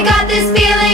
I got this feeling.